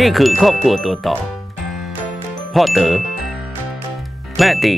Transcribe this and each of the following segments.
นี่คือครอบครัวตัวต่อ พ่อเต๋อ แม่ตี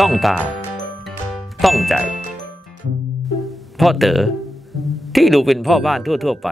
ต้องตา ต้องใจ พ่อเต๋อที่ดูเป็นพ่อบ้านทั่ว ๆ ไป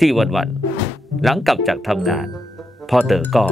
ที่วัน ๆ หลังกลับจากทำงาน พ่อเต๋อก็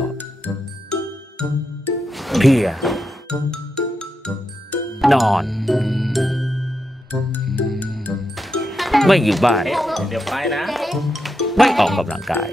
เพีย นอน ไม่อยู่บ้าน เดี๋ยวไปนะ ไม่ออกกำลังกาย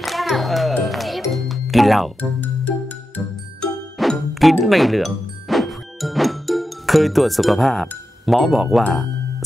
เออกินเหล้ากินไม่เลือกเคยตรวจสุขภาพ หมอบอกว่า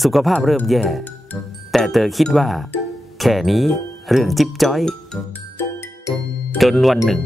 สุขภาพเริ่มแย่ แต่เตอคิดว่า แค่นี้เรื่องจิ๊บจ้อย จนวันหนึ่ง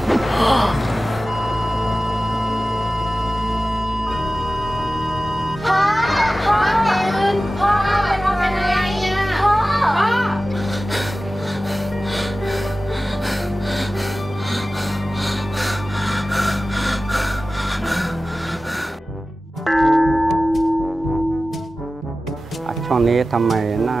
ช่วงนี้ทำไมหน้า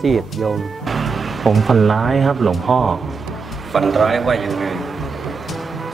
ซีดๆโยม ผมฝันร้ายครับหลวงพ่อ ฝันร้ายว่ายังไง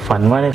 ฝันว่าได้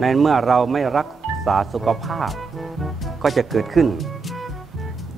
ในเมื่อเราไม่รักษาสุขภาพ ก็จะเกิดขึ้น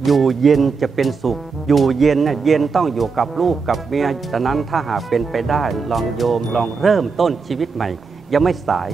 อยู่เย็นจะเป็นสุข อยู่เย็นเนี่ยเย็นต้องอยู่กับลูกกับเมียฉะนั้นถ้าหากเป็นไปได้ ลองโยมลองเริ่มต้นชีวิตใหม่ ยังไม่สาย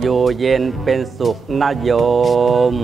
อยู่เย็นเป็นสุขนะโยม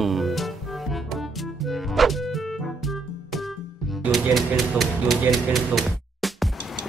อยู่เย็นเป็นสุข อยู่เย็นเป็นสุข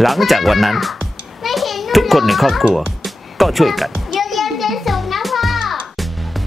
หลังจากวันนั้นไม่เห็นทุกคนในครอบครัวก็ช่วยกันเย็นเย็นเป็นสุขนะพ่อ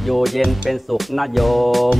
อยู่เย็นเป็นสุขนะโยม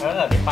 เออเดี๋ยวไป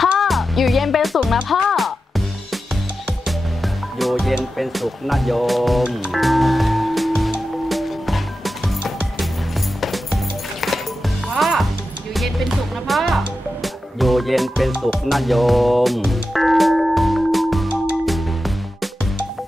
พ่อ อยู่เย็นเป็นสุขนะพ่อ อยู่เย็นเป็นสุขนะโยม นะพ่อ อยู่เย็นเป็นสุขนะโยม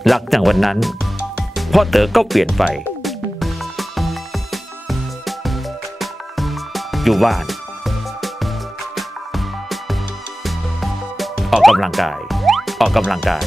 หลังจากวันนั้น พ่อเต๋อก็เปลี่ยนไป อยู่บ้าน ออกกำลังกาย ออกกำลังกาย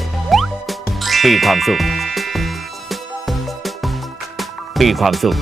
มีความสุข มีความสุข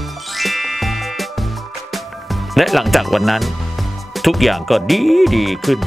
และหลังจากวันนั้น ทุกอย่างก็ดีดีขึ้น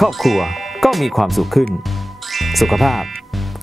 ครอบครัวก็มีความสุขขึ้น สุขภาพ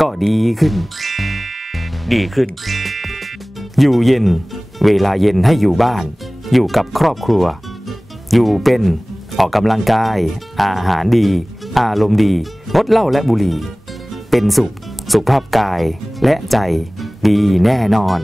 ก็ดีขึ้น ดีขึ้น อยู่เย็น เวลาเย็นให้อยู่บ้าน อยู่กับครอบครัว อยู่เป็นออกกำลังกาย อาหารดี อารมณ์ดีงดเหล้าและบุหรี่ เป็นสุข สุขภาพกายและใจดีแน่นอน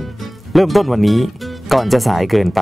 เริ่มต้นวันนี้ก่อนจะสายเกินไป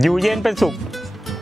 อยู่เย็นเป็นสุข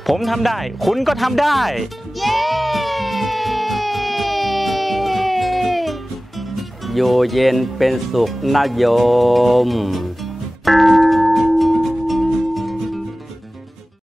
ผมทำได้ คุณก็ทำได้ เย้ อยู่เย็นเป็นสุขนะโยม